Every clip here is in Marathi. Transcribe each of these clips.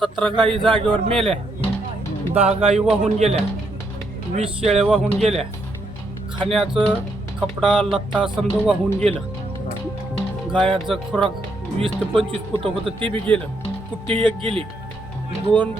सतरा गायी जागेवर मेल्या. दहा गायी वाहून गेल्या. वीस शेळ्या वाहून गेल्या. खाण्याचं कपडा लत्ता समज वाहून गेलं. गायाचं खुराक वीस ते पंचवीस पुतं होतं ते बी गेलं. कुट्टी एक गेली. दोन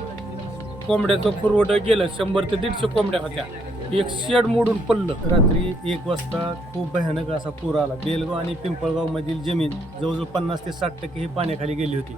कोंबड्याचं खुरवडं गेलं. शंभर ते दीडशे कोंबड्या होत्या. एक शेड मोडून पडलं. रात्री एक वाजता खूप भयानक असा पूर आला. बेलगाव आणि पिंपळगाव मधील जमीन जवळजवळ पन्नास ते साठ टक्के ही पाण्याखाली गेली होती.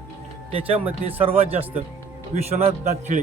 त्याच्यामध्ये सर्वात जास्त विश्वनाथ दातखिळे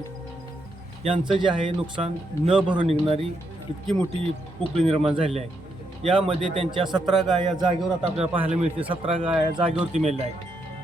यांचं जे आहे नुकसान न भरून निघणारी इतकी मोठी पोकळी निर्माण झाली आहे. यामध्ये त्यांच्या सतरा गाया जागेवर आता आपल्याला पाहायला मिळते सतरा गाया जागेवरती मेल्या आहेत.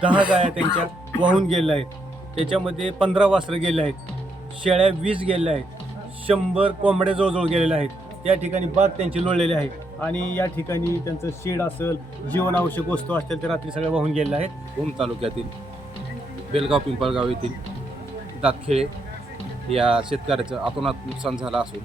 दहा गाया त्यांच्या वाहून गेल्या आहेत. त्याच्यामध्ये पंधरा वासरं गेले आहेत. शेळ्या वीस गेल्या आहेत. शंभर कोंबड्या जवळजवळ गेलेल्या आहेत. त्या ठिकाणी बाग त्यांची लोळलेली आहे. आणि या ठिकाणी त्यांचं शेड असेल जीवनावश्यक वस्तू असतील ते रात्री सगळ्या वाहून गेलेल्या आहेत. भूम तालुक्यातील बेलगाव पिंपळगाव येथील दातखेळे या शेतकऱ्याचं अतोनात नुकसान झालं असून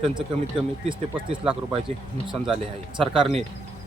त्यांचं कमीत कमी तीस ते पस्तीस लाख रुपयाचे नुकसान झाले आहे. सरकारने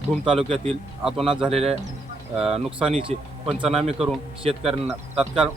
भूम तालुक्यातील अतोनात झालेल्या नुकसानीचे पंचनामे करून शेतकऱ्यांना तात्काळ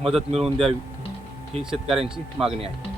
मदत मिळवून द्यावी ही शेतकऱ्यांची मागणी आहे.